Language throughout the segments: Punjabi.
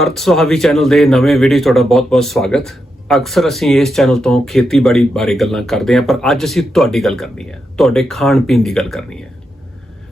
ਤਰਤ ਸੁਹਾਵੀ ਚੈਨਲ ਦੇ ਨਵੇਂ ਵੀਡੀਓ 'ਚ ਤੁਹਾਡਾ ਬਹੁਤ-ਬਹੁਤ ਸਵਾਗਤ। ਅਕਸਰ ਅਸੀਂ ਇਸ ਚੈਨਲ ਤੋਂ ਖੇਤੀਬਾੜੀ ਬਾਰੇ ਗੱਲਾਂ ਕਰਦੇ ਹਾਂ, ਪਰ ਅੱਜ ਅਸੀਂ ਤੁਹਾਡੀ ਗੱਲ ਕਰਨੀ ਹੈ, ਤੁਹਾਡੇ ਖਾਣ ਪੀਣ ਦੀ ਗੱਲ ਕਰਨੀ ਹੈ।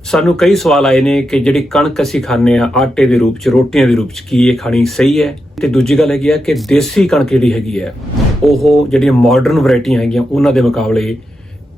ਸਾਨੂੰ ਕਈ ਸਵਾਲ ਆਏ ਨੇ ਕਿ ਜਿਹੜੀ ਕਣਕ ਅਸੀਂ ਖਾਂਦੇ ਆ ਆਟੇ ਦੇ ਰੂਪ 'ਚ, ਰੋਟੀਆਂ ਦੇ ਰੂਪ 'ਚ ਕੀ ਇਹ ਖਾਣੀ ਸਹੀ ਹੈ? ਤੇ ਦੂਜੀ ਗੱਲ ਹੈਗੀ ਆ ਕਿ ਦੇਸੀ ਕਣਕ ਜਿਹੜੀ ਹੈਗੀ ਹੈ, ਉਹ ਜਿਹੜੀਆਂ ਮਾਡਰਨ ਵੈਰਾਈਟੀਆਂ ਹੈਗੀਆਂ, ਉਹਨਾਂ ਦੇ ਮੁਕਾਬਲੇ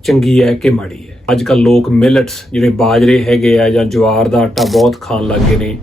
ਚੰਗੀ ਹੈ ਕਿ ਮਾੜੀ ਹੈ? ਅੱਜ ਕੱਲ ਲੋਕ ਮਿਲਟਸ ਜਿਹੜੇ ਬਾਜਰੇ ਹੈਗੇ ਆ ਜਾਂ ਜਵਾਰ ਦਾ ਆਟਾ ਬਹੁਤ ਖਾਣ ਲੱਗ ਗਏ ਨੇ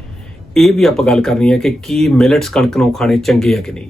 ਇਹ ਵੀ ਆਪਾਂ ਗੱਲ ਕਰਨੀ ਹੈ ਕਿ ਕੀ ਮਿਲਟਸ ਕਣਕ ਨੂੰ ਖਾਣੇ ਚੰਗੇ ਆ ਕਿ ਨਹੀਂ?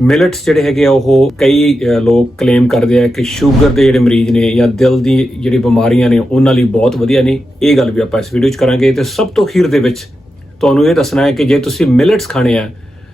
ਮਿਲਟਸ ਜਿਹੜੇ ਹੈਗੇ ਆ, ਉਹ ਕਈ ਲੋਕ ਕਲੇਮ ਕਰਦੇ ਆ ਕਿ ਸ਼ੂਗਰ ਦੇ ਜਿਹੜੇ ਮਰੀਜ਼ ਨੇ ਜਾਂ ਦਿਲ ਦੀ ਜਿਹੜੀ ਬਿਮਾਰੀਆਂ ਨੇ, ਉਹਨਾਂ ਲਈ ਬਹੁਤ ਵਧੀਆ ਨੇ। ਇਹ ਗੱਲ ਵੀ ਆਪਾਂ ਇਸ ਵੀਡੀਓ 'ਚ ਕਰਾਂਗੇ ਤੇ ਸਭ ਤੋਂ ਅਖੀਰ ਦੇ ਵਿੱਚ ਤੁਹਾਨੂੰ ਇਹ ਦੱਸਣਾ ਹੈ ਕਿ ਜੇ ਤੁਸੀਂ ਮਿਲਟਸ ਖਾਣੇ ਆ,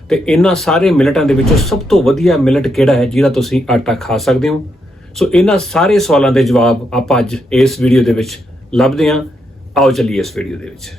ਤੇ ਇਹਨਾਂ ਸਾਰੇ ਮਿਲਟਾਂ ਦੇ ਵਿੱਚੋਂ ਸਭ ਤੋਂ ਵਧੀਆ ਮਿਲਟ ਕਿਹੜਾ ਹੈ ਜਿਹਦਾ ਤੁਸੀਂ ਆਟਾ ਖਾ ਸਕਦੇ ਹੋ? ਸੋ ਇਹਨਾਂ ਸਾਰੇ ਸਵਾਲਾਂ ਦੇ ਜਵਾਬ ਆਪਾਂ ਅੱਜ ਇਸ ਵੀਡੀਓ ਦੇ ਵਿੱਚ ਲੱਭਦੇ ਹਾਂ। ਆਓ ਚੱਲੀਏ ਇਸ ਵੀਡੀਓ ਦੇ ਵਿੱਚ।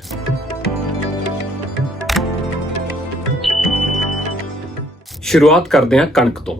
ਸ਼ੁਰੂਆਤ ਕਰਦੇ ਹਾਂ ਕਣਕ ਤੋਂ।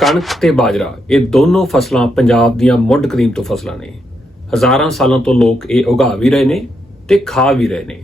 ਕਣਕ ਤੇ ਬਾਜਰਾ, ਇਹ ਦੋਨੋਂ ਫਸਲਾਂ ਪੰਜਾਬ ਦੀਆਂ ਮੁੱਢ ਕਦੀਮ ਤੋਂ ਫਸਲਾਂ ਨੇ। ਹਜ਼ਾਰਾਂ ਸਾਲਾਂ ਤੋਂ ਲੋਕ ਇਹ ਉਗਾ ਵੀ ਰਹੇ ਨੇ ਤੇ ਖਾ ਵੀ ਰਹੇ ਨੇ।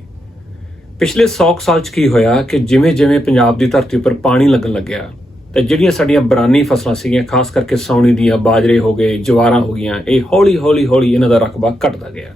ਪਿਛਲੇ 100 ਕੁ ਸਾਲ ਚ ਕੀ ਹੋਇਆ ਕਿ ਜਿਵੇਂ ਜਿਵੇਂ ਪੰਜਾਬ ਦੀ ਧਰਤੀ ਉੱਪਰ ਪਾਣੀ ਲੱਗਣ ਲੱਗਿਆ, ਤੇ ਜਿਹੜੀਆਂ ਸਾਡੀਆਂ ਬਰਾਨੀ ਫਸਲਾਂ ਸੀਗੀਆਂ, ਖਾਸ ਕਰਕੇ ਸੌਣੀ ਦੀਆਂ, ਬਾਜਰੇ ਹੋ ਗਏ, ਜਵਾਰਾਂ ਹੋ ਗਈਆਂ, ਇਹ ਹੌਲੀ ਹੌਲੀ ਹੌਲੀ ਇਹਨਾਂ ਦਾ ਰਕਬਾ ਘਟਦਾ ਗਿਆ।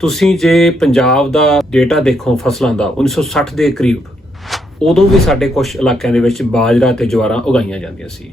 ਤੁਸੀਂ ਜੇ ਪੰਜਾਬ ਦਾ ਡੇਟਾ ਦੇਖੋ ਫਸਲਾਂ ਦਾ 1960 ਦੇ ਕਰੀਬ ਉਦੋਂ ਵੀ ਸਾਡੇ ਕੁਝ ਇਲਾਕਿਆਂ ਦੇ ਵਿੱਚ ਬਾਜਰਾ ਤੇ ਜਵਾਰਾਂ ਉਗਾਈਆਂ ਜਾਂਦੀਆਂ ਸੀ।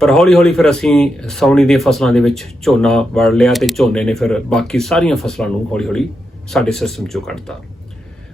ਪਰ ਹੌਲੀ ਹੌਲੀ ਫਿਰ ਅਸੀਂ ਸੌਣੀ ਦੀਆਂ ਫਸਲਾਂ ਦੇ ਵਿੱਚ ਝੋਨਾ ਵੜ ਲਿਆ ਤੇ ਝੋਨੇ ਨੇ ਫਿਰ ਬਾਕੀ ਸਾਰੀਆਂ ਫਸਲਾਂ ਨੂੰ ਹੌਲੀ ਹੌਲੀ ਸਾਡੇ ਸਿਸਟਮ ਚੋਂ ਕੱਢਤਾ।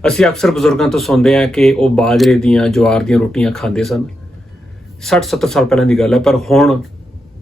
ਅਸੀਂ ਅਕਸਰ ਬਜ਼ੁਰਗਾਂ ਤੋਂ ਸੁਣਦੇ ਹਾਂ ਕਿ ਉਹ ਬਾਜਰੇ ਦੀਆਂ, ਜਵਾਰ ਦੀਆਂ ਰੋਟੀਆਂ ਖਾਂਦੇ ਸਨ। 60 70 ਸਾਲ ਪਹਿਲਾਂ ਦੀ ਗੱਲ ਹੈ, ਪਰ ਹੁਣ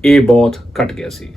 ਇਹ ਬਹੁਤ ਘਟ ਗਿਆ ਸੀ।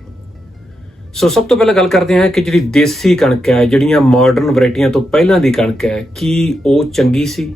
ਸੋ ਸਭ ਤੋਂ ਪਹਿਲਾਂ ਗੱਲ ਕਰਦੇ ਹਾਂ ਕਿ ਜਿਹੜੀ ਦੇਸੀ ਕਣਕ ਹੈ, ਜਿਹੜੀਆਂ ਮਾਡਰਨ ਵੈਰਾਈਟੀਆਂ ਤੋਂ ਪਹਿਲਾਂ ਦੀ ਕਣਕ ਹੈ, ਕੀ ਉਹ ਚੰਗੀ ਸੀ?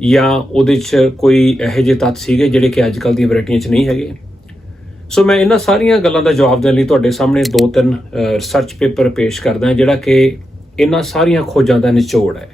ਜਾਂ ਉਹਦੇ 'ਚ ਕੋਈ ਇਹੋ ਜਿਹੇ ਤੱਤ ਸੀਗੇ ਜਿਹੜੇ ਕਿ ਅੱਜ ਕੱਲ ਦੀਆਂ ਵੈਰਾਈਟੀਆਂ 'ਚ ਨਹੀਂ ਹੈਗੇ? ਸੋ ਮੈਂ ਇਹਨਾਂ ਸਾਰੀਆਂ ਗੱਲਾਂ ਦਾ ਜਵਾਬ ਦੇਣ ਲਈ ਤੁਹਾਡੇ ਸਾਹਮਣੇ ਦੋ ਤਿੰਨ ਰਿਸਰਚ ਪੇਪਰ ਪੇਸ਼ ਕਰਦਾ ਜਿਹੜਾ ਕਿ ਇਹਨਾਂ ਸਾਰੀਆਂ ਖੋਜਾਂ ਦਾ ਨਿਚੋੜ ਹੈ।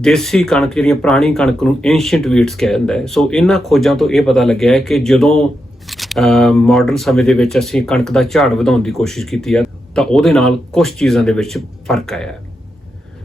ਦੇਸੀ ਕਣਕ ਜਿਹੜੀਆਂ ਪੁਰਾਣੀ ਕਣਕ ਨੂੰ ਐਂਸ਼ੀਅੰਟ ਵੀਟਸ ਕਿਹਾ ਜਾਂਦਾ ਹੈ। ਸੋ ਇਹਨਾਂ ਖੋਜਾਂ ਤੋਂ ਇਹ ਪਤਾ ਲੱਗਿਆ ਹੈ ਕਿ ਜਦੋਂ ਮਾਡਰਨ ਸਮੇਂ ਦੇ ਵਿੱਚ ਅਸੀਂ ਕਣਕ ਦਾ ਝਾੜ ਵਧਾਉਣ ਦੀ ਕੋਸ਼ਿਸ਼ ਕੀਤੀ ਹੈ ਤਾਂ ਉਹਦੇ ਨਾਲ ਕੁਝ ਚੀਜ਼ਾਂ ਦੇ ਵਿੱਚ ਫ਼ਰਕ ਆਇਆ।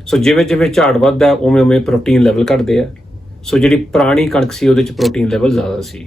ਸੋ ਜਿਵੇਂ ਜਿਵੇਂ ਝਾੜ ਵੱਧਦਾ ਉਵੇਂ ਉਵੇਂ ਪ੍ਰੋਟੀਨ ਲੈਵਲ ਘਟਦੇ ਆ। ਸੋ ਜਿਹੜੀ ਪੁਰਾਣੀ ਕਣਕ ਸੀ, ਉਹਦੇ ਚ ਪ੍ਰੋਟੀਨ ਲੈਵਲ ਜ਼ਿਆਦਾ ਸੀ।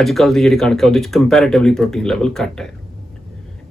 ਅੱਜ ਕੱਲ ਦੀ ਜਿਹੜੀ ਕਣਕ ਹੈ, ਉਹਦੇ ਚ ਕੰਪੈਰੀਟਿਵਲੀ ਪ੍ਰੋਟੀਨ ਲੈਵਲ ਘੱਟ ਹੈ।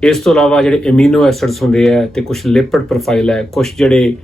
ਇਸ ਤੋਂ ਇਲਾਵਾ ਜਿਹੜੇ ਐਮੀਨੋ ਐਸਿਡਸ ਹੁੰਦੇ ਆ ਤੇ ਕੁਝ ਲਿਪਿਡ ਪ੍ਰੋਫਾਈਲ ਹੈ ਕੁਝ ਜਿਹੜੇ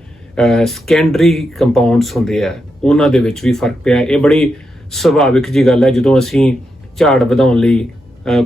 ਸੈਕੰਡਰੀ ਕੰਪਾਊਂਡਸ ਹੁੰਦੇ ਆ, ਉਹਨਾਂ ਦੇ ਵਿੱਚ ਵੀ ਫ਼ਰਕ ਪਿਆ। ਇਹ ਬੜੀ ਸੁਭਾਵਿਕ ਜੀ ਗੱਲ ਹੈ, ਜਦੋਂ ਅਸੀਂ ਝਾੜ ਵਧਾਉਣ ਲਈ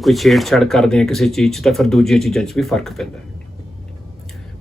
ਕੋਈ ਛੇੜਛਾੜ ਕਰਦੇ ਹਾਂ ਕਿਸੇ ਚੀਜ਼ 'ਚ, ਤਾਂ ਫਿਰ ਦੂਜੀਆਂ ਚੀਜ਼ਾਂ 'ਚ ਵੀ ਫ਼ਰਕ ਪੈਂਦਾ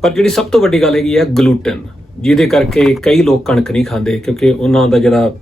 ਪਰ ਜਿਹੜੀ ਸਭ ਤੋਂ ਵੱਡੀ ਗੱਲ ਹੈਗੀ ਹੈ, ਗਲੂਟਨ। ਜਿਹਦੇ ਕਰਕੇ ਕਈ ਲੋਕ ਕਣਕ ਨਹੀਂ ਖਾਂਦੇ ਕਿਉਂਕਿ ਉਹਨਾਂ ਦਾ ਜਿਹੜਾ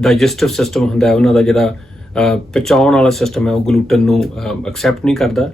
ਡਾਈਜੈਸਟਿਵ ਸਿਸਟਮ ਹੁੰਦਾ ਹੈ ਉਹਨਾਂ ਦਾ ਜਿਹੜਾ ਅਹ, ਪਚਾਉਣ ਵਾਲਾ ਸਿਸਟਮ ਹੈ ਉਹ ਗਲੂਟਨ ਨੂੰ ਐਕਸੈਪਟ ਨਹੀਂ ਕਰਦਾ।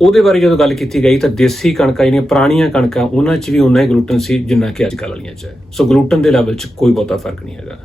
ਉਹਦੇ ਬਾਰੇ ਜਦੋਂ ਗੱਲ ਕੀਤੀ ਗਈ ਤਾਂ ਦੇਸੀ ਕਣਕਾਂ ਜਿਹੜੀਆਂ ਪੁਰਾਣੀਆਂ ਕਣਕਾਂ ਉਹਨਾਂ 'ਚ ਵੀ ਉਨਾ ਹੀ ਗਲੂਟਨ ਸੀ ਜਿੰਨਾ ਕਿ ਅੱਜ ਕੱਲ੍ਹ ਵਾਲੀਆਂ 'ਚ ਹੈ। ਸੋ ਗਲੂਟਨ ਦੇ ਲੈਵਲ 'ਚ ਕੋਈ ਬਹੁਤਾ ਫ਼ਰਕ ਨਹੀਂ ਹੈਗਾ।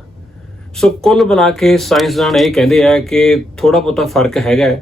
ਸੋ ਕੁੱਲ ਮਿਲਾ ਕੇ ਸਾਇੰਸਦਾਨ ਇਹ ਕਹਿੰਦੇ ਆ ਕਿ ਥੋੜਾ ਬਹੁਤਾ ਫ਼ਰਕ ਹੈਗਾ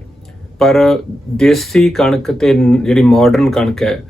ਪਰ ਦੇਸੀ ਕਣਕ ਤੇ ਜਿਹੜੀ ਮਾਡਰਨ ਕਣਕ ਹੈ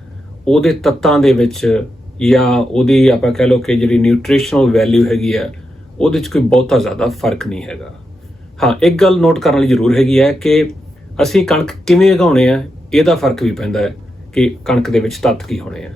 ਉਹਦੇ ਤੱਤਾਂ ਦੇ ਵਿੱਚ ਜਾਂ ਉਹਦੀ ਆਪਾਂ ਕਹਿ ਲਓ ਕਿ ਜਿਹੜੀ ਨਿਊਟ੍ਰੀਸ਼ਨਲ ਵੈਲਿਊ ਹੈਗੀ ਆ ਉਹਦੇ 'ਚ ਕੋਈ ਬਹੁਤਾ ਜ਼ਿਆਦਾ ਫ਼ਰਕ ਨਹੀਂ ਹੈਗਾ। ਹਾਂ, ਇੱਕ ਗੱਲ ਨੋਟ ਕਰਨ ਵਾਲੀ ਜ਼ਰੂਰ ਹੈਗੀ ਹੈ ਕਿ ਅਸੀਂ ਕਣਕ ਕਿਵੇਂ ਉਗਾਉਣੇ ਆ, ਇਹਦਾ ਫ਼ਰਕ ਵੀ ਪੈਂਦਾ ਹੈ ਕਿ ਕਣਕ ਦੇ ਵਿੱਚ ਤੱਤ ਕੀ ਹੋਣੇ ਆ।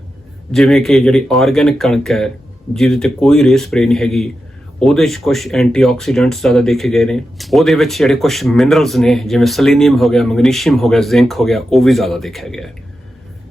ਜਿਵੇਂ ਕਿ ਜਿਹੜੀ ਆਰਗੈਨਿਕ ਕਣਕ ਹੈ, ਜਿਹਦੇ ਤੇ ਕੋਈ ਰੇ ਸਪਰੇ ਨਹੀਂ ਹੈਗੀ, ਉਹਦੇ 'ਚ ਕੁਝ ਐਂਟੀਆਕਸੀਡੈਂਟਸ ਜ਼ਿਆਦਾ ਦੇਖੇ ਗਏ ਨੇ। ਉਹਦੇ ਵਿੱਚ ਜਿਹੜੇ ਕੁਝ ਮਿਨਰਲਸ ਨੇ, ਜਿਵੇਂ ਸੈਲੇਨੀਅਮ ਹੋ ਗਿਆ ਮੈਗਨੀਸ਼ੀਅਮ ਹੋ ਗਿਆ ਜ਼ਿੰਕ ਹੋ ਗਿਆ, ਉਹ ਵੀ ਜ਼ਿਆਦਾ ਦੇਖਿਆ ਗਿਆ ਹੈ।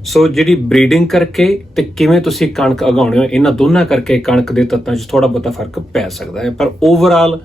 ਸੋ ਜਿਹੜੀ ਬਰੀਡਿੰਗ ਕਰਕੇ ਤੇ ਕਿਵੇਂ ਤੁਸੀਂ ਕਣਕ ਉਗਾਉਣੇ ਹੋ, ਇਹਨਾਂ ਦੋਨਾਂ ਕਰਕੇ ਕਣਕ ਦੇ ਤੱਤਾਂ 'ਚ ਥੋੜਾ ਬਹੁਤਾ ਫ਼ਰਕ ਪੈ ਸਕਦਾ ਹੈ। ਪਰ ਓਵਰਆਲ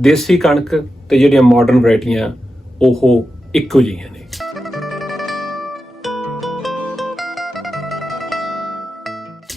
ਦੇਸੀ ਕਣਕ ਤੇ ਜਿਹੜੀਆਂ ਮਾਡਰਨ ਵੈਰਾਈਟੀਆਂ ਉਹ ਇੱਕੋ ਜਿਹੀਆਂ ਨੇ।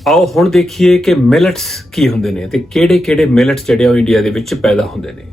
ਆਓ ਹੁਣ ਦੇਖੀਏ ਕਿ ਮਿਲਟਸ ਕੀ ਹੁੰਦੇ ਨੇ ਤੇ ਕਿਹੜੇ-ਕਿਹੜੇ ਮਿਲਟਸ ਜਿਹੜੇ ਉਹ ਇੰਡੀਆ ਦੇ ਵਿੱਚ ਪੈਦਾ ਹੁੰਦੇ ਨੇ।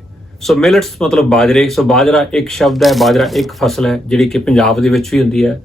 ਸੋ ਮਿਲਟਸ ਮਤਲਬ ਬਾਜਰੇ, ਸੋ ਬਾਜਰਾ ਇੱਕ ਸ਼ਬਦ ਹੈ, ਬਾਜਰਾ ਇੱਕ ਫਸਲ ਹੈ, ਜਿਹੜੀ ਕਿ ਪੰਜਾਬ ਦੇ ਵਿੱਚ ਵੀ ਹੁੰਦੀ ਹੈ।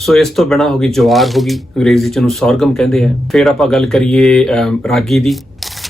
ਸੋ ਇਸ ਤੋਂ ਬਿਨਾ ਹੋ ਗਈ ਜਵਾਰ ਹੋ ਗਈ ਅੰਗਰੇਜ਼ੀ ਚ ਨੂੰ ਸੌਰਗਮ ਕਹਿੰਦੇ ਆ। ਫਿਰ ਆਪਾਂ ਗੱਲ ਕਰੀਏ ਰਾਗੀ ਦੀ।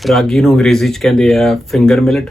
ਰਾਗੀ ਨੂੰ ਅੰਗਰੇਜ਼ੀ ਚ ਕਹਿੰਦੇ ਆ ਫਿੰਗਰ ਮਿਲਟ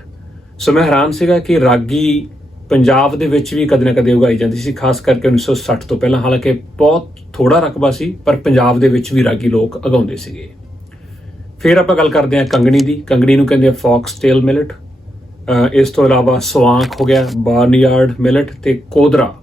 ਸੋ ਮੈਂ ਹੈਰਾਨ ਸੀਗਾ ਕਿ ਰਾਗੀ ਪੰਜਾਬ ਦੇ ਵਿੱਚ ਵੀ ਕਦੇ ਨਾ ਕਦੇ ਉਗਾਈ ਜਾਂਦੀ ਸੀ, ਖਾਸ ਕਰਕੇ 1960 ਤੋਂ ਪਹਿਲਾਂ। ਹਾਲਾਂਕਿ ਬਹੁਤ ਥੋੜਾ ਰਕਬਾ ਸੀ, ਪਰ ਪੰਜਾਬ ਦੇ ਵਿੱਚ ਵੀ ਰਾਗੀ ਲੋਕ ਉਗਾਉਂਦੇ ਸੀਗੇ। ਫਿਰ ਆਪਾਂ ਗੱਲ ਕਰਦੇ ਹਾਂ ਕੰਗਣੀ ਦੀ। ਕੰਗਣੀ ਨੂੰ ਕਹਿੰਦੇ ਆ ਫੌਕਸ ਟੇਲ ਮਿਲਟ ਇਸ ਤੋਂ ਇਲਾਵਾ ਸਵਾਂਕ ਹੋ ਗਿਆ ਬਾਰਨਯਾਰਡ ਮਿਲਟ ਤੇ ਕੋਦਰਾ।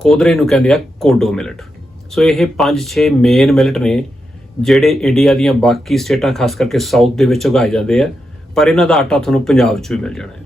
ਕੋਦਰੇ ਨੂੰ ਕਹਿੰਦੇ ਆ ਕੋਡੋ ਮਿਲਟ ਸੋ ਇਹ 5-6 ਮੇਨ ਮਿਲਟ ਨੇ ਜਿਹੜੇ ਇੰਡੀਆ ਦੀਆਂ ਬਾਕੀ ਸਟੇਟਾਂ ਖਾਸ ਕਰਕੇ ਸਾਊਥ ਦੇ ਵਿੱਚ ਉਗਾਏ ਜਾਂਦੇ ਆ, ਪਰ ਇਹਨਾਂ ਦਾ ਆਟਾ ਤੁਹਾਨੂੰ ਪੰਜਾਬ 'ਚ ਵੀ ਮਿਲ ਜਾਣਾ ਹੈ।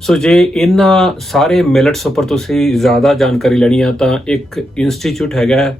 ਸੋ ਜੇ ਇਹਨਾਂ ਸਾਰੇ ਮਿਲਟਸ ਉੱਪਰ ਤੁਸੀਂ ਜ਼ਿਆਦਾ ਜਾਣਕਾਰੀ ਲੈਣੀ ਆ, ਤਾਂ ਇੱਕ ਇੰਸਟੀਚਿਊਟ ਹੈਗਾ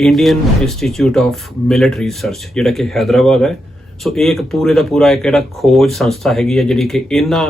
Indian Institute of Millet Research ਜਿਹੜਾ ਕਿ ਹੈਦਰਾਬਾਦ ਹੈ। ਸੋ ਇਹ ਇੱਕ ਪੂਰੇ ਦਾ ਪੂਰਾ ਇੱਕ ਜਿਹੜਾ ਖੋਜ ਸੰਸਥਾ ਹੈਗੀ ਹੈ ਜਿਹੜੀ ਕਿ ਇਹਨਾਂ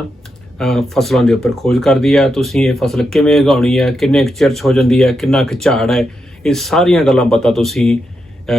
ਫਸਲਾਂ ਦੇ ਉੱਪਰ ਖੋਜ ਕਰਦੀ ਹੈ ਤੁਸੀਂ ਇਹ ਫਸਲ ਕਿਵੇਂ ਉਗਾਉਣੀ ਹੈ ਕਿੰਨੇ ਕੁ ਚਿਰ 'ਚ ਹੋ ਜਾਂਦੀ ਹੈ ਕਿੰਨਾ ਕੁ ਝਾੜ ਹੈ ਇਹ ਸਾਰੀਆਂ ਗੱਲਾਂ ਪਤਾ ਤੁਸੀਂ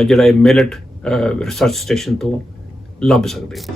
ਜਿਹੜਾ ਇਹ ਮਿਲਟ ਰਿਸਰਚ ਸਟੇਸ਼ਨ ਤੋਂ ਲੱਭ ਸਕਦੇ ਹੋ।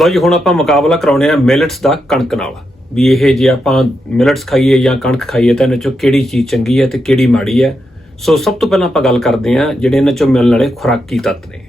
ਲਓ ਜੀ, ਹੁਣ ਆਪਾਂ ਮੁਕਾਬਲਾ ਕਰਾਉਣੇ ਆ ਮਿਲਟਸ ਦਾ ਕਣਕ ਨਾਲ। ਵੀ ਇਹ ਜੇ ਆਪਾਂ ਮਿਲਟਸ ਖਾਈਏ ਜਾਂ ਕਣਕ ਖਾਈਏ ਤਾਂ ਇਹਨਾਂ ਚੋਂ ਕਿਹੜੀ ਚੀਜ਼ ਚੰਗੀ ਹੈ ਤੇ ਕਿਹੜੀ ਮਾੜੀ ਹੈ? ਸੋ ਸਭ ਤੋਂ ਪਹਿਲਾਂ ਆਪਾਂ ਗੱਲ ਕਰਦੇ ਆ ਜਿਹੜੇ ਇਹਨਾਂ ਚੋਂ ਮਿਲਣ ਵਾਲੇ ਖੁਰਾਕੀ ਤੱਤ ਨੇ।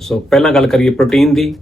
ਸੋ ਪਹਿਲਾਂ ਗੱਲ ਕਰੀਏ ਪ੍ਰੋਟੀਨ ਦੀ।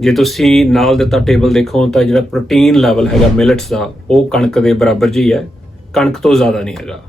ਜੇ ਤੁਸੀਂ ਨਾਲ ਦਿੱਤਾ ਟੇਬਲ ਦੇਖੋ, ਤਾਂ ਜਿਹੜਾ ਪ੍ਰੋਟੀਨ ਲੈਵਲ ਹੈਗਾ ਮਿਲਟਸ ਦਾ, ਉਹ ਕਣਕ ਦੇ ਬਰਾਬਰ ਜੀ ਹੈ। ਕਣਕ ਤੋਂ ਜ਼ਿਆਦਾ ਨਹੀਂ ਹੈਗਾ।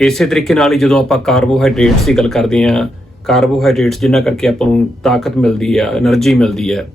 ਇਸੇ ਤਰੀਕੇ ਨਾਲ ਹੀ ਜਦੋਂ ਆਪਾਂ ਕਾਰਬੋਹਾਈਡਰੇਟਸ ਦੀ ਗੱਲ ਕਰਦੇ ਆਂ ਕਾਰਬੋਹਾਈਡਰੇਟਸ ਜਿੰਨਾ ਕਰਕੇ ਆਪਾਂ ਨੂੰ ਤਾਕਤ ਮਿਲਦੀ ਆ એનર્ਜੀ ਮਿਲਦੀ ਹੈ,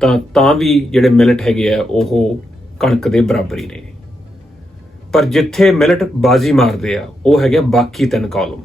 ਤਾਂ ਤਾਂ ਵੀ ਜਿਹੜੇ ਮਿਲਟ ਹੈਗੇ ਆ, ਉਹ ਕਣਕ ਦੇ ਬਰਾਬਰ ਹੀ ਨੇ। ਪਰ ਜਿੱਥੇ ਮਿਲਟ ਬਾਜ਼ੀ ਮਾਰਦੇ ਆ, ਉਹ ਹੈਗੇ ਬਾਕੀ ਤਿੰਨ ਕਾਲਮ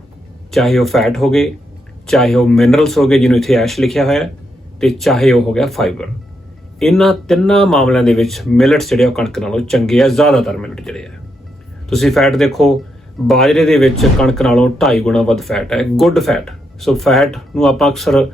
ਚਾਹੇ ਉਹ ਫੈਟ ਹੋਗੇ ਚਾਹੇ ਉਹ ਮਿਨਰਲਸ ਹੋਗੇ ਜਿਹਨੂੰ ਇੱਥੇ ਐਸ਼ ਲਿਖਿਆ ਹੋਇਆ ਤੇ ਚਾਹੇ ਉਹ ਹੋ ਗਿਆ ਫਾਈਬਰ ਇਹਨਾਂ ਤਿੰਨਾਂ ਮਾਮਲਿਆਂ ਦੇ ਵਿੱਚ ਮਿਲਟਸ ਜਿਹੜੇ ਆ ਉਹ ਕਣਕ ਨਾਲੋਂ ਚੰਗੇ ਆ, ਜ਼ਿਆਦਾਤਰ ਮਿਲਟ ਜਿਹੜੇ ਆ। ਤੁਸੀਂ ਫੈਟ ਦੇਖੋ, ਬਾਜਰੇ ਦੇ ਵਿੱਚ ਕਣਕ ਨਾਲੋਂ 2.5 ਗੁਣਾ ਵੱਧ ਫੈਟ ਹੈ ਗੁੱਡ ਫੈਟ ਸੋ ਫੈਟ ਨੂੰ ਆਪਾਂ ਅਕਸਰ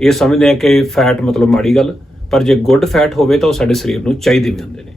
ਇਹ ਸਮਝਦੇ ਹਾਂ ਕਿ ਫੈਟ ਮਤਲਬ ਮਾੜੀ ਗੱਲ, ਪਰ ਜੇ ਗੁੱਡ ਫੈਟ ਹੋਵੇ ਤਾਂ ਉਹ ਸਾਡੇ ਸਰੀਰ ਨੂੰ ਚਾਹੀਦੇ ਵੀ ਹੁੰਦੇ ਨੇ।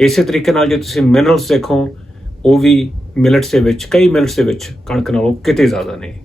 ਇਸੇ ਤਰੀਕੇ ਨਾਲ ਜੇ ਤੁਸੀਂ ਮਿਨਰਲਸ ਦੇਖੋ, ਉਹ ਵੀ ਮਿਲਟਸ ਦੇ ਵਿੱਚ, ਕਈ ਮਿਲਟਸ ਦੇ ਵਿੱਚ ਕਣਕ ਨਾਲੋਂ ਕਿਤੇ ਜ਼ਿਆਦਾ ਨੇ।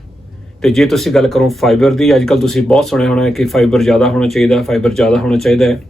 ਤੇ ਜੇ ਤੁਸੀਂ ਗੱਲ ਕਰੋ ਫਾਈਬਰ ਦੀ ਅੱਜ ਅੱਜਕੱਲ ਤੁਸੀਂ ਬਹੁਤ ਸੁਣਿਆ ਹੋਣਾ ਹੈ ਕਿ ਫਾਈਬਰ ਜ਼ਿਆਦਾ ਹੋਣਾ ਚਾਹੀਦਾ ਫਾਈਬਰ ਜ਼ਿਆਦਾ ਹੋਣਾ ਚਾਹੀਦਾ ਹੈ।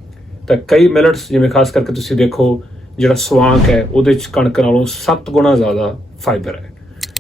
ਤਾਂ ਕਈ ਮਿਲਟਸ ਜਿਵੇਂ ਖਾਸ ਕਰਕੇ ਤੁਸੀਂ ਦੇਖੋ, ਜਿਹੜਾ ਸਵਾਂਕ ਹੈ, ਉਹਦੇ ਚ ਕਣਕ ਨਾਲੋਂ 7 ਗੁਣਾ ਜ਼ਿਆਦਾ ਫਾਈਬਰ ਹੈ।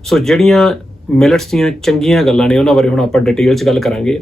ਸੋ ਜਿਹੜੀਆਂ ਮਿਲਟਸ ਦੀਆਂ ਚੰਗੀਆਂ ਗੱਲਾਂ ਨੇ, ਉਹਨਾਂ ਬਾਰੇ ਹੁਣ ਆਪਾਂ ਡਿਟੇਲ 'ਚ ਗੱਲ ਕਰਾਂਗੇ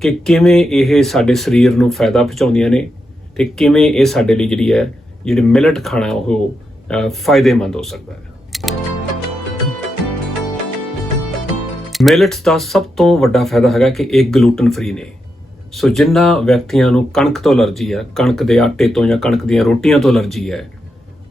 ਕਿ ਕਿਵੇਂ ਇਹ ਸਾਡੇ ਸਰੀਰ ਨੂੰ ਫਾਇਦਾ ਪਹੁੰਚਾਉਂਦੀਆਂ ਨੇ ਤੇ ਕਿਵੇਂ ਇਹ ਸਾਡੇ ਲਈ ਜਿਹੜੀ ਹੈ, ਜਿਹੜੇ ਮਿਲਟ ਖਾਣਾ, ਉਹ ਫਾਇਦੇਮੰਦ ਹੋ ਸਕਦਾ ਹੈ। ਮਿਲਟਸ ਦਾ ਸਭ ਤੋਂ ਵੱਡਾ ਫਾਇਦਾ ਹੈਗਾ ਕਿ ਇਹ ਗਲੂਟਨ ਫ੍ਰੀ ਨੇ। ਸੋ ਜਿਨ੍ਹਾਂ ਵਿਅਕਤੀਆਂ ਨੂੰ ਕਣਕ ਤੋਂ ਅਲਰਜੀ ਹੈ, ਕਣਕ ਦੇ ਆਟੇ ਤੋਂ ਜਾਂ ਕਣਕ ਦੀਆਂ ਰੋਟੀਆਂ ਤੋਂ ਅਲਰਜੀ ਹੈ,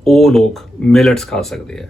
ਉਹ ਲੋਕ ਮਿਲਟਸ ਖਾ ਸਕਦੇ ਆ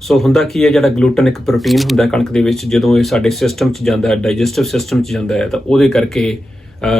ਸੋ ਹੁੰਦਾ ਕੀ ਹੈ, ਜਿਹੜਾ ਗਲੂਟਨ ਇੱਕ ਪ੍ਰੋਟੀਨ ਹੁੰਦਾ ਕਣਕ ਦੇ ਵਿੱਚ, ਜਦੋਂ ਇਹ ਸਾਡੇ ਸਿਸਟਮ 'ਚ ਜਾਂਦਾ ਹੈ ਡਾਈਜੈਸਟਿਵ ਸਿਸਟਮ 'ਚ ਜਾਂਦਾ ਹੈ, ਤਾਂ ਉਹਦੇ ਕਰਕੇ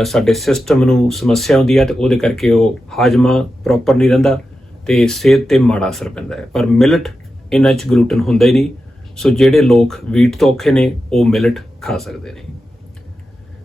ਸਾਡੇ ਸਿਸਟਮ ਨੂੰ ਸਮੱਸਿਆ ਹੁੰਦੀ ਹੈ ਤੇ ਉਹਦੇ ਕਰਕੇ ਉਹ ਹਾਜਮਾ ਪ੍ਰੋਪਰ ਨਹੀਂ ਰਹਿੰਦਾ ਤੇ ਸਿਹਤ ਤੇ ਮਾੜਾ ਅਸਰ ਪੈਂਦਾ ਹੈ। ਪਰ ਮਿਲਟ ਇਹਨਾਂ 'ਚ ਗਲੂਟਨ ਹੁੰਦਾ ਹੀ ਨਹੀਂ। ਸੋ ਜਿਹੜੇ ਲੋਕ ਵੀਟ ਤੋਂ ਔਖੇ ਨੇ, ਉਹ ਮਿਲਟ ਖਾ ਸਕਦੇ ਨੇ।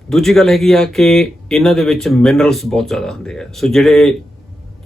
ਦੂਜੀ ਗੱਲ ਹੈਗੀ ਆ ਕਿ ਇਹਨਾਂ ਦੇ ਵਿੱਚ ਮਿਨਰਲਸ ਬਹੁਤ ਜ਼ਿਆਦਾ ਹੁੰਦੇ ਆ। ਸੋ ਜਿਹੜੇ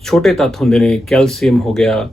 ਛੋਟੇ ਤੱਤ ਹੁੰਦੇ ਨੇ, ਕੈਲਸ਼ੀਅਮ ਹੋ ਗਿਆ,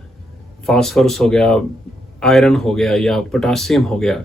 ਫਾਸਫੋਰਸ ਹੋ ਗਿਆ, ਆਇਰਨ ਹੋ ਗਿਆ ਜਾਂ ਪੋਟਾਸ਼ੀਅਮ ਹੋ ਗਿਆ,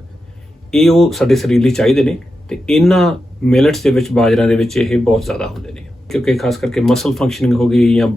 ਇਹ ਉਹ ਸਾਡੇ ਸਰੀਰ ਲਈ ਚਾਹੀਦੇ ਨੇ ਤੇ ਇਹਨਾਂ ਮਿਲਟਸ ਦੇ ਵਿੱਚ ਬਾਜਰਾ ਦੇ ਵਿੱਚ ਇਹ ਬਹੁਤ ਜ਼ਿਆਦਾ ਹੁੰਦੇ ਨੇ। ਕਿਉਂਕਿ ਖਾਸ ਕਰਕੇ ਮਸਲ ਫੰਕਸ਼ਨਿੰਗ ਹੋ ਗਈ ਜਾਂ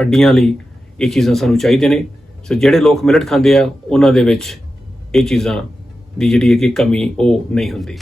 ਹੱਡੀਆਂ ਲਈ ਇਹ ਚੀਜ਼ਾਂ ਸਾਨੂੰ ਚਾਹੀਦੇ ਨੇ। ਸੋ ਜਿਹੜੇ ਲੋਕ ਮਿਲਟ ਖਾਂਦੇ ਆ, ਉਹਨਾਂ ਦੇ ਵਿੱਚ ਇਹ ਚੀਜ਼ਾਂ ਦੀ ਜਿਹੜੀ ਹੈ ਕਿ ਕਮੀ ਉਹ ਨਹੀਂ ਹੁੰਦੀ।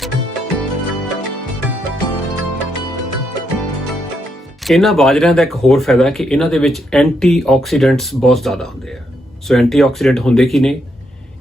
ਇਹਨਾਂ ਬਾਜਰਿਆਂ ਦਾ ਇੱਕ ਹੋਰ ਫਾਇਦਾ ਹੈ ਕਿ ਇਹਨਾਂ ਦੇ ਵਿੱਚ ਐਂਟੀਆਕਸੀਡੈਂਟਸ ਬਹੁਤ ਜ਼ਿਆਦਾ ਹੁੰਦੇ ਆ। ਸੋ ਐਂਟੀਆਕਸੀਡੈਂਟ ਹੁੰਦੇ ਕੀ ਨੇ?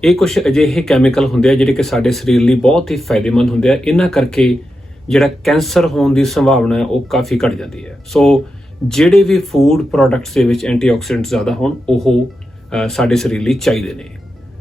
ਇਹ ਕੁਝ ਅਜਿਹੇ ਕੈਮੀਕਲ ਹੁੰਦੇ ਆ ਜਿਹੜੇ ਕਿ ਸਾਡੇ ਸਰੀਰ ਲਈ ਬਹੁਤ ਹੀ ਫਾਇਦੇਮੰਦ ਹੁੰਦੇ ਆ। ਇਹਨਾਂ ਕਰਕੇ ਜਿਹੜਾ ਕੈਂਸਰ ਹੋਣ ਦੀ ਸੰਭਾਵਨਾ ਉਹ ਕਾਫੀ ਘਟ ਜਾਂਦੀ ਹੈ। ਸੋ ਜਿਹੜੇ ਵੀ ਫੂਡ ਪ੍ਰੋਡਕਟਸ ਦੇ ਵਿੱਚ ਐਂਟੀਆਕਸੀਡੈਂਟ ਜ਼ਿਆਦਾ ਹੋਣ, ਉਹ ਸਾਡੇ ਸਰੀਰ ਲਈ ਚਾਹੀਦੇ ਨੇ।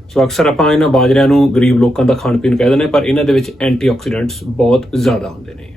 ਸੋ ਅਕਸਰ ਆਪਾਂ ਇਹਨਾਂ ਬਾਜਰਿਆਂ ਨੂੰ ਗਰੀਬ ਲੋਕਾਂ ਦਾ ਖਾਣ ਪੀਣ ਕਹਿ ਦਿੰਦੇ ਪਰ ਇਹਨਾਂ ਦੇ ਵਿੱਚ ਐਂਟੀਆਕਸੀਡੈਂਟਸ ਬਹੁਤ ਜ਼ਿਆਦਾ ਹੁੰਦੇ ਨੇ।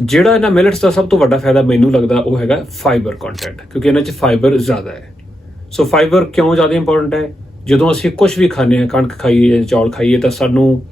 ਜਿਹੜਾ ਇਹਨਾਂ ਮਿਲਟਸ ਦਾ ਸਭ ਤੋਂ ਵੱਡਾ ਫਾਇਦਾ ਮੈਨੂੰ ਲੱਗਦਾ ਉਹ ਹੈਗਾ ਫਾਈਬਰ ਕੰਟੈਂਟ ਕਿਉਂਕਿ ਇਹਨਾਂ 'ਚ ਫਾਈਬਰ ਜ਼ਿਆਦਾ ਹੈ। ਸੋ ਫਾਈਬਰ ਕਿਉਂ ਜ਼ਿਆਦਾ ਇੰਪੋਰਟੈਂਟ ਹੈ? ਜਦੋਂ ਅਸੀਂ ਕੁਝ ਵੀ ਖਾਂਦੇ ਹਾਂ, ਕਣਕ ਖਾਈਏ ਜਾਂ ਚੌਲ ਖਾਈਏ, ਤਾਂ ਸਾਨੂੰ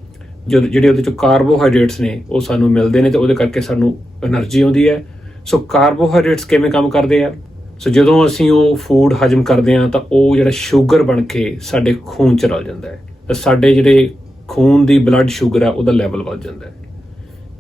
ਜਿਹੜੇ ਉਹਦੇ ਚੋਂ ਕਾਰਬੋਹਾਈਡਰੇਟਸ ਨੇ, ਉਹ ਸਾਨੂੰ ਮਿਲਦੇ ਨੇ ਤੇ ਉਹਦੇ ਕਰਕੇ ਸਾਨੂੰ એનર્ਜੀ ਆਉਂਦੀ ਹੈ। ਸੋ ਕਾਰਬੋਹਾਈਡਰੇਟਸ ਕਿਵੇਂ ਕੰਮ ਕਰਦੇ ਆ? ਸੋ ਜਦੋਂ ਅਸੀਂ ਉਹ ਫੂਡ ਹਜਮ ਕਰਦੇ ਹਾਂ, ਤਾਂ ਉਹ ਜਿਹੜਾ ਸ਼ੂਗਰ ਬਣ ਕੇ ਸਾਡੇ ਖੂਨ ਚ ਰਲ ਜਾਂਦਾ ਹੈ। ਤਾਂ ਸਾਡੇ ਜਿਹੜੇ ਖੂਨ ਦੀ ਬਲੱਡ ਸ਼ੂਗਰ ਆ, ਉਹਦਾ ਲੈਵਲ ਵੱਧ ਜਾਂਦਾ ਹੈ।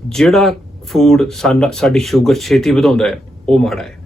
ਜਿਹੜਾ ਫੂਡ ਸਾਡੀ ਸ਼ੂਗਰ ਛੇਤੀ ਵਧਾਉਂਦਾ ਹੈ, ਉਹ ਮਾੜਾ ਹੈ।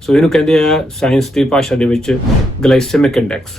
ਸੋ ਇਹਨੂੰ ਕਹਿੰਦੇ ਆ ਸਾਇੰਸ ਦੀ ਭਾਸ਼ਾ ਦੇ ਵਿੱਚ ਗਲਾਈਸੈਮਿਕ ਇੰਡੈਕਸ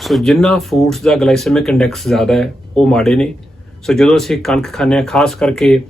ਸੋ ਜਿੰਨਾ ਫੂਡਸ ਦਾ ਗਲਾਈਸੈਮਿਕ ਇੰਡੈਕਸ ਜ਼ਿਆਦਾ ਹੈ, ਉਹ ਮਾੜੇ ਨੇ। ਸੋ ਜਦੋਂ ਅਸੀਂ ਕਣਕ ਖਾਂਦੇ ਹਾਂ, ਖਾਸ ਕਰਕੇ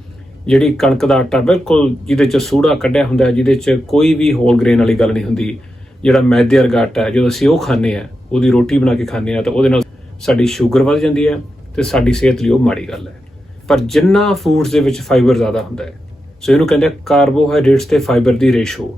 ਜਿਹੜੀ ਕਣਕ ਦਾ ਆਟਾ ਬਿਲਕੁਲ ਜਿਹਦੇ ਚ ਸੂੜਾ ਕੱਢਿਆ ਹੁੰਦਾ ਜਿਹਦੇ ਚ ਕੋਈ ਵੀ ਹੋਲ ਗ੍ਰੇਨ ਵਾਲੀ ਗੱਲ ਨਹੀਂ ਹੁੰਦੀ। ਜਿਹੜਾ ਮੈਦੇ ਵਰਗਾ ਆਟਾ ਜਦੋਂ ਅਸੀਂ ਉਹ ਖਾਂਦੇ ਆ ਉਹਦੀ ਰੋਟੀ ਬਣਾ ਕੇ ਖਾਂਦੇ ਆ ਤਾਂ ਉਹਦੇ ਨਾਲ ਸਾਡੀ ਸ਼ੂਗਰ ਵੱਧ ਜਾਂਦੀ ਹੈ ਤੇ ਸਾਡੀ ਸਿਹਤ ਲਈ ਉਹ ਮਾੜੀ ਗੱਲ ਹੈ। ਪਰ ਜਿੰਨਾ ਫੂਡਸ ਦੇ ਵਿੱਚ ਫਾਈਬਰ ਜ਼ਿਆਦਾ ਹੁੰਦਾ ਹੈ, ਸੋ ਇਹਨੂੰ ਕਹਿੰਦੇ ਆ ਕਾਰਬੋਹਾਈਡਰੇਟਸ ਤੇ ਫਾਈਬਰ ਦੀ ਰੇਸ਼ੋ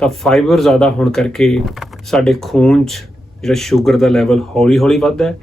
ਤਾਂ ਫਾਈਬਰ ਜ਼ਿਆਦਾ ਹੋਣ ਕਰਕੇ ਸਾਡੇ ਖੂਨ 'ਚ ਜਿਹੜਾ ਸ਼ੂਗਰ ਦਾ ਲੈਵਲ ਹੌਲੀ-ਹੌਲੀ ਵੱਧਦਾ ਹੈ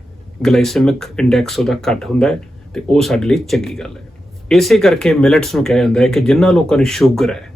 ਗਲਾਈਸੈਮਿਕ ਇੰਡੈਕਸ ਉਹਦਾ ਘੱਟ ਹੁੰਦਾ ਹੈ, ਤੇ ਉਹ ਸਾਡੇ ਲਈ ਚੰਗੀ ਗੱਲ ਹੈ। ਇਸੇ ਕਰਕੇ ਮਿਲਟਸ ਨੂੰ ਕਿਹਾ ਜਾਂਦਾ ਹੈ ਕਿ ਜਿਨ੍ਹਾਂ ਲੋਕਾਂ ਨੂੰ ਸ਼ੂਗਰ ਹੈ,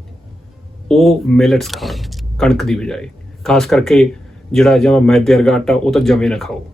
ਉਹ ਮਿਲਟਸ ਖਾਣ, ਕਣਕ ਦੀ ਬਜਾਏ। ਖਾਸ ਕਰਕੇ ਜਿਹੜਾ ਜਿਵੇਂ ਮੈਦੇ ਵਰਗਾ ਆਟਾ, ਉਹ ਤਾਂ ਜਮੇ ਨਾ ਖਾਓ।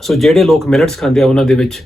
ਸੋ ਜਿਹੜੇ ਲੋਕ ਮਿਲਟਸ ਖਾਂਦੇ ਆ, ਉਹਨਾਂ ਦੇ ਵਿੱਚ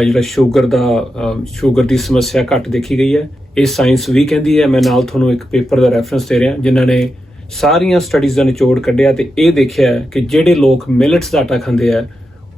ਜਿਹੜਾ ਸ਼ੂਗਰ ਦਾ ਸ਼ੂਗਰ ਦੀ ਸਮੱਸਿਆ ਘੱਟ ਦੇਖੀ ਗਈ ਹੈ। ਇਹ ਸਾਇੰਸ ਵੀ ਕਹਿੰਦੀ ਹੈ, ਮੈਂ ਨਾਲ ਤੁਹਾਨੂੰ ਇੱਕ ਪੇਪਰ ਦਾ ਰੈਫਰੈਂਸ ਦੇ ਰਿਹਾ, ਜਿਨ੍ਹਾਂ ਨੇ ਸਾਰੀਆਂ ਸਟੱਡੀਜ਼ ਦਾ ਨਿਚੋੜ ਕੱਢਿਆ ਤੇ ਇਹ ਦੇਖਿਆ ਕਿ ਜਿਹੜੇ ਲੋਕ ਮਿਲਟਸ ਦਾ ਆਟਾ ਖਾਂਦੇ ਆ,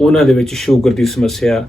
ਉਹਨਾਂ ਦੇ ਵਿੱਚ ਸ਼ੂਗਰ ਦੀ ਸਮੱਸਿਆ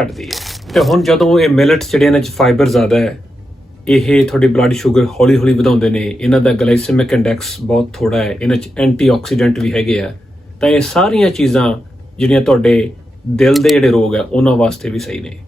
ਘਟਦੀ ਹੈ। ਤੇ ਹੁਣ ਜਦੋਂ ਇਹ ਮਿਲਟਸ ਜਿਹੜੇ ਇਹਨਾਂ 'ਚ ਫਾਈਬਰ ਜ਼ਿਆਦਾ ਹੈ, ਇਹ ਤੁਹਾਡੀ ਬਲੱਡ ਸ਼ੂਗਰ ਹੌਲੀ ਹੌਲੀ ਵਧਾਉਂਦੇ ਨੇ। ਇਹਨਾਂ ਦਾ ਗਲਾਈਸੈਮਿਕ ਇੰਡੈਕਸ ਬਹੁਤ ਥੋੜਾ ਹੈ। ਇਹਨਾਂ 'ਚ ਐਂਟੀਆਕਸੀਡੈਂਟ ਵੀ ਹੈਗੇ ਆ। ਤਾਂ ਇਹ ਸਾਰੀਆਂ ਚੀਜ਼ਾਂ ਜਿਹੜੀਆਂ ਤੁਹਾਡੇ ਦਿਲ ਦੇ ਜਿਹੜੇ ਰੋਗ ਆ, ਉਹਨਾਂ ਵਾਸਤੇ ਵੀ ਸਹੀ ਨੇ।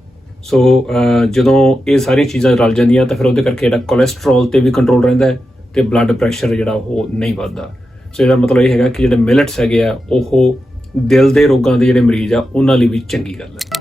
ਸੋ ਜਦੋਂ ਇਹ ਸਾਰੀਆਂ ਚੀਜ਼ਾਂ ਰਲ ਜਾਂਦੀਆਂ, ਤਾਂ ਫਿਰ ਉਹਦੇ ਕਰਕੇ ਜਿਹੜਾ ਕੋਲੇਸਟ੍ਰੋਲ ਤੇ ਵੀ ਕੰਟਰੋਲ ਰਹਿੰਦਾ ਹੈ ਤੇ ਬਲੱਡ ਪ੍ਰੈਸ਼ਰ ਜਿਹੜਾ ਉਹ ਨਹੀਂ ਵੱਧਦਾ। ਸੋ ਇਹਦਾ ਮਤਲਬ ਇਹ ਹੈਗਾ ਕਿ ਜਿਹੜੇ ਮਿਲਟਸ ਹੈਗੇ ਆ, ਉਹ ਦਿਲ ਦੇ ਰੋਗਾਂ ਦੇ ਜਿਹੜੇ ਮਰੀਜ਼ ਆ, ਉਹਨਾਂ ਲਈ ਵੀ ਚੰਗੀ ਗੱਲ ਹੈ।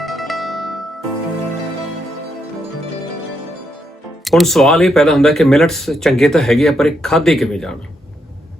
ਹੁਣ ਸਵਾਲ ਇਹ ਪੈਦਾ ਹੁੰਦਾ ਕਿ ਮਿਲਟਸ ਚੰਗੇ ਤਾਂ ਹੈਗੇ ਆ, ਪਰ ਇਹ ਖਾਦੇ ਕਿਵੇਂ ਜਾਣ?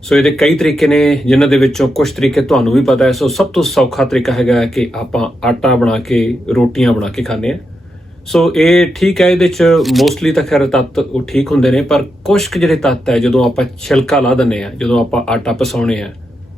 ਸੋ ਇਹਦੇ ਕਈ ਤਰੀਕੇ ਨੇ, ਜਿਨ੍ਹਾਂ ਦੇ ਵਿੱਚੋਂ ਕੁਝ ਤਰੀਕੇ ਤੁਹਾਨੂੰ ਵੀ ਪਤਾ ਹੈ। ਸੋ ਸਭ ਤੋਂ ਸੌਖਾ ਤਰੀਕਾ ਹੈਗਾ ਕਿ ਆਪਾਂ ਆਟਾ ਬਣਾ ਕੇ, ਰੋਟੀਆਂ ਬਣਾ ਕੇ ਖਾਂਦੇ ਆ ਸੋ ਇਹ ਠੀਕ ਹੈ, ਇਹਦੇ ਚ ਮੋਸਟਲੀ ਤਾਂ ਖੈਰ ਤੱਤ ਉਹ ਠੀਕ ਹੁੰਦੇ ਨੇ, ਪਰ ਕੁਝ ਕੁ ਜਿਹੜੇ ਤੱਤ ਹੈ, ਜਦੋਂ ਆਪਾਂ ਛਿਲਕਾ ਲਾ ਦਿੰਦੇ ਆ ਜਦੋਂ ਆਪਾਂ ਆਟਾ ਪਸਾਉਣੇ ਆ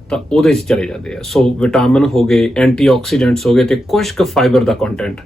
ਤਾਂ ਉਹਦੇ 'ਚ ਚਲੇ ਜਾਂਦੇ ਆ। ਸੋ ਵਿਟਾਮਿਨ ਹੋ ਗਏ, ਐਂਟੀਆਕਸੀਡੈਂਟਸ ਹੋ ਗਏ ਤੇ ਕੁਝ ਕੁ ਫਾਈਬਰ ਦਾ ਕੰਟੈਂਟ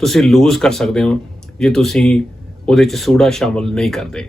ਤੁਸੀਂ ਲੂਜ਼ ਕਰ ਸਕਦੇ ਹੋ। ਜੇ ਤੁਸੀਂ ਉਹਦੇ 'ਚ ਸੂੜਾ ਸ਼ਾਮਲ ਨਹੀਂ ਕਰਦੇ।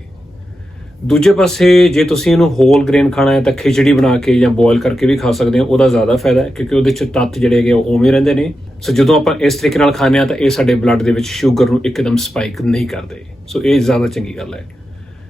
ਦੂਜੇ ਪਾਸੇ ਜੇ ਤੁਸੀਂ ਇਹਨੂੰ ਹੋਲ ਗ੍ਰੇਨ ਖਾਣਾ ਹੈ ਤਾਂ ਖਿਚੜੀ ਬਣਾ ਕੇ ਜਾਂ ਬੋਇਲ ਕਰਕੇ ਵੀ ਖਾ ਸਕਦੇ ਹੋ, ਉਹਦਾ ਜ਼ਿਆਦਾ ਫਾਇਦਾ ਹੈ ਕਿਉਂਕਿ ਉਹਦੇ 'ਚ ਤੱਤ ਜਿਹੜੇ ਹੈਗੇ ਉਹ ਉਵੇਂ ਰਹਿੰਦੇ ਨੇ। ਸੋ ਜਦੋਂ ਆਪਾਂ ਇਸ ਤਰੀਕੇ ਨਾਲ ਖਾਂਦੇ ਆ ਤਾਂ ਇਹ ਸਾਡੇ ਬਲੱਡ ਦੇ ਵਿੱਚ ਸ਼ੂਗਰ ਨੂੰ ਇੱਕਦਮ ਸਪਾਈਕ ਨਹੀਂ ਕਰਦੇ। ਸੋ ਇਹ ਜ਼ਿਆਦਾ ਚੰਗੀ ਗੱਲ ਹੈ।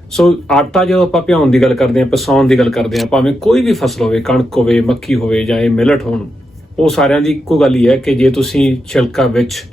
ਸੋ ਆਟਾ ਜਦੋਂ ਆਪਾਂ ਭਿਆਉਣ ਦੀ ਗੱਲ ਕਰਦੇ ਆ ਪਸਾਉਣ ਦੀ ਗੱਲ ਕਰਦੇ ਆ ਭਾਵੇਂ ਕੋਈ ਵੀ ਫਸਲ ਹੋਵੇ, ਕਣਕ ਹੋਵੇ, ਮੱਕੀ ਹੋਵੇ ਜਾਂ ਇਹ ਮਿਲਟ ਹੋਣ, ਉਹ ਸਾਰਿਆਂ ਦੀ ਇੱਕੋ ਗੱਲ ਹੀ ਹੈ ਕਿ ਜੇ ਤੁਸੀਂ ਛਿਲਕਾ ਵਿੱਚ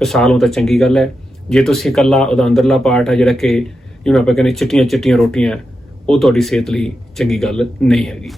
ਪਸਾ ਲਓ ਤਾਂ ਚੰਗੀ ਗੱਲ ਹੈ। ਜੇ ਤੁਸੀਂ ਇਕੱਲਾ ਉਹਦਾ ਅੰਦਰਲਾ ਪਾਰਟ ਹੈ ਜਿਹੜਾ ਕਿ ਜਿਵੇਂ ਆਪਾਂ ਕਹਿੰਦੇ ਚਿੱਟੀਆਂ ਚਿੱਟੀਆਂ ਰੋਟੀਆਂ, ਉਹ ਤੁਹਾਡੀ ਸਿਹਤ ਲਈ ਚੰਗੀ ਗੱਲ ਨਹੀਂ ਹੈਗੀ।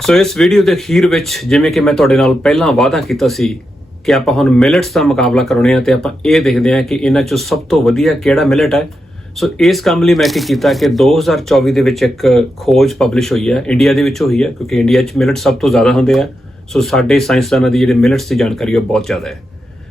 ਸੋ ਇਸ ਵੀਡੀਓ ਦੇ ਅਖੀਰ ਵਿੱਚ ਜਿਵੇਂ ਕਿ ਮੈਂ ਤੁਹਾਡੇ ਨਾਲ ਪਹਿਲਾਂ ਵਾਅਦਾ ਕੀਤਾ ਸੀ ਕਿ ਆਪਾਂ ਹੁਣ ਮਿਲਟਸ ਦਾ ਮੁਕਾਬਲਾ ਕਰਾਉਣੇ ਆ ਤੇ ਆਪਾਂ ਇਹ ਦੇਖਦੇ ਆ ਕਿ ਇਹਨਾਂ ਚੋਂ ਸਭ ਤੋਂ ਵਧੀਆ ਕਿਹੜਾ ਮਿਲਟ ਹੈ ਸੋ ਇਸ ਕੰਮ ਲਈ ਮੈਂ ਕੀ ਕੀਤਾ ਕਿ 2024 ਦੇ ਵਿੱਚ ਇੱਕ ਖੋਜ ਪਬਲਿਸ਼ ਹੋਈ ਹੈ ਇੰਡੀਆ ਦੇ ਵਿੱਚ ਹੋਈ ਹੈ, ਕਿਉਂਕਿ ਇੰਡੀਆ 'ਚ ਮਿਲਟ ਸਭ ਤੋਂ ਜ਼ਿਆਦਾ ਹੁੰਦੇ ਆ। ਸੋ ਸਾਡੇ ਸਾਇੰਸਦਾਨਾਂ ਦੀ ਜਿਹੜੇ ਮਿਲਟਸ ਦੀ ਜਾਣਕਾਰੀ ਉਹ ਬਹੁਤ ਜ਼ਿਆਦਾ ਹੈ।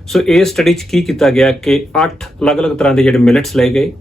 ਸੋ ਇਹ ਸਟੱਡੀ 'ਚ ਕੀ ਕੀਤਾ ਗਿਆ ਕਿ 8 ਅਲੱਗ-ਅਲੱਗ ਤਰ੍ਹਾਂ ਦੇ ਜਿਹੜੇ ਮਿਲਟਸ ਲਏ ਗਏ,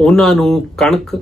ਉਹਨਾਂ ਨੂੰ ਕਣਕ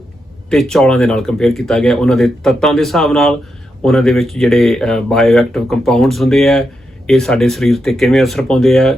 ਤੇ ਚੌਲਾਂ ਦੇ ਨਾਲ ਕੰਪੇਅਰ ਕੀਤਾ ਗਿਆ। ਉਹਨਾਂ ਦੇ ਤੱਤਾਂ ਦੇ ਹਿਸਾਬ ਨਾਲ, ਉਹਨਾਂ ਦੇ ਵਿੱਚ ਜਿਹੜੇ ਬਾਇਓਐਕਟਿਵ ਕੰਪਾਊਂਡਸ ਹੁੰਦੇ ਆ, ਇਹ ਸਾਡੇ ਸਰੀਰ ਤੇ ਕਿਵੇਂ ਅਸਰ ਪਾਉਂਦੇ ਆ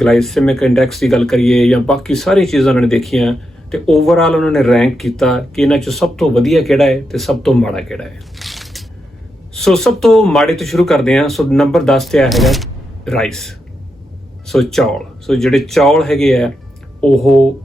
ਗਲਾਈਸੈਮਿਕ ਇੰਡੈਕਸ ਦੀ ਗੱਲ ਕਰੀਏ ਜਾਂ ਬਾਕੀ ਸਾਰੀ ਚੀਜ਼ਾਂ ਉਹਨਾਂ ਨੇ ਦੇਖੀਆਂ, ਤੇ ਓਵਰਆਲ ਉਹਨਾਂ ਨੇ ਰੈਂਕ ਕੀਤਾ ਕਿ ਇਹਨਾਂ ਚੋਂ ਸਭ ਤੋਂ ਵਧੀਆ ਕਿਹੜਾ ਹੈ ਤੇ ਸਭ ਤੋਂ ਮਾੜਾ ਕਿਹੜਾ ਹੈ। ਸੋ ਸਭ ਤੋਂ ਮਾੜੇ ਤੋਂ ਸ਼ੁਰੂ ਕਰਦੇ ਹਾਂ। ਸੋ ਨੰਬਰ 10 ਤੇ ਆ ਹੈਗਾ ਰਾਈਸ। ਸੋ ਚੌਲ। ਸੋ ਜਿਹੜੇ ਚੌਲ ਹੈਗੇ ਆ, ਉਹ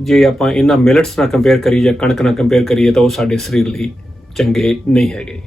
ਜੇ ਆਪਾਂ ਇਹਨਾਂ ਮਿਲਟਸ ਨਾਲ ਕੰਪੇਅਰ ਕਰੀਏ ਜਾਂ ਕਣਕ ਨਾਲ ਕੰਪੇਅਰ ਕਰੀਏ ਤਾਂ ਉਹ ਸਾਡੇ ਸਰੀਰ ਲਈ ਚੰਗੇ ਨਹੀਂ ਹੈਗੇ।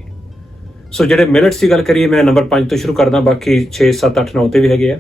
ਸੋ ਜਿਹੜੇ ਮਿਲਟਸ ਦੀ ਗੱਲ ਕਰੀਏ, ਮੈਂ ਨੰਬਰ 5 ਤੋਂ ਸ਼ੁਰੂ ਕਰਦਾ, ਬਾਕੀ 6 7 8 9 ਤੇ ਵੀ ਹੈਗੇ ਆ।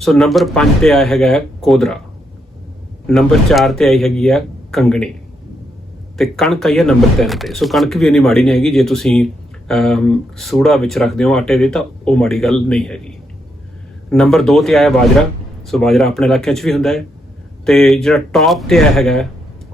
ਸੋ ਨੰਬਰ 5 ਤੇ ਆਇਆ ਹੈਗਾ ਕੋਦਰਾ। ਨੰਬਰ 4 ਤੇ ਆਈ ਹੈਗੀ ਆ ਕੰਗਣੀ। ਤੇ ਕਣਕ ਆਈ ਹੈ ਨੰਬਰ 3 ਤੇ। ਸੋ ਕਣਕ ਵੀ ਇੰਨੀ ਮਾੜੀ ਨਹੀਂ ਹੈਗੀ, ਜੇ ਤੁਸੀਂ ਅਮ, ਸੂੜਾ ਵਿੱਚ ਰੱਖਦੇ ਹੋ ਆਟੇ ਦੇ ਤਾਂ ਉਹ ਮਾੜੀ ਗੱਲ ਨਹੀਂ ਹੈਗੀ। ਨੰਬਰ 2 ਤੇ ਆਇਆ ਬਾਜਰਾ। ਸੋ ਬਾਜਰਾ ਆਪਣੇ ਇਲਾਕਿਆਂ 'ਚ ਵੀ ਹੁੰਦਾ ਹੈ। ਤੇ ਜਿਹੜਾ ਟੌਪ ਤੇ ਆਇਆ ਹੈਗਾ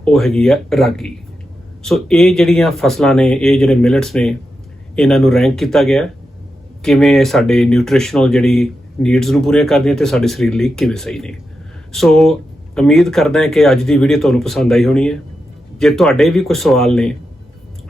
ਉਹ ਹੈਗੀ ਹੈ ਰਾਗੀ। ਸੋ ਇਹ ਜਿਹੜੀਆਂ ਫਸਲਾਂ ਨੇ ਇਹ ਜਿਹੜੇ ਮਿਲਟਸ ਨੇ ਇਹਨਾਂ ਨੂੰ ਰੈਂਕ ਕੀਤਾ ਗਿਆ। ਕਿਵੇਂ ਇਹ ਸਾਡੇ ਨਿਊਟ੍ਰੀਸ਼ਨਲ ਜਿਹੜੀ ਨੀਡਸ ਨੂੰ ਪੂਰੀਆਂ ਕਰਦੀਆਂ ਤੇ ਸਾਡੇ ਸਰੀਰ ਲਈ ਕਿਵੇਂ ਸਹੀ ਨੇ। ਸੋ ਉਮੀਦ ਕਰਦਾ ਹਾਂ ਕਿ ਅੱਜ ਦੀ ਵੀਡੀਓ ਤੁਹਾਨੂੰ ਪਸੰਦ ਆਈ ਹੋਣੀ ਹੈ। ਜੇ ਤੁਹਾਡੇ ਵੀ ਕੁਝ ਸਵਾਲ ਨੇ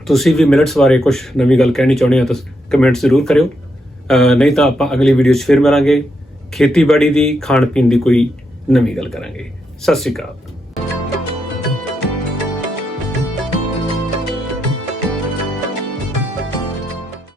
ਤੁਸੀਂ ਵੀ ਮਿਲਟਸ ਬਾਰੇ ਕੁਝ ਨਵੀਂ ਗੱਲ ਕਹਿਣੀ ਚਾਹੁੰਦੇ ਹੋ ਤਾਂ ਕਮੈਂਟ ਜ਼ਰੂਰ ਕਰਿਓ। ਨਹੀਂ ਤਾਂ ਆਪਾਂ ਅਗਲੀ ਵੀਡੀਓ 'ਚ ਫਿਰ ਮਿਲਾਂਗੇ। ਖੇਤੀਬਾੜੀ ਦੀ ਖਾਣ ਪੀਣ ਦੀ ਕੋਈ ਨਵੀਂ ਗੱਲ ਕਰਾਂਗੇ। ਸਤਿ ਸ਼੍ਰੀ ਅਕਾਲ।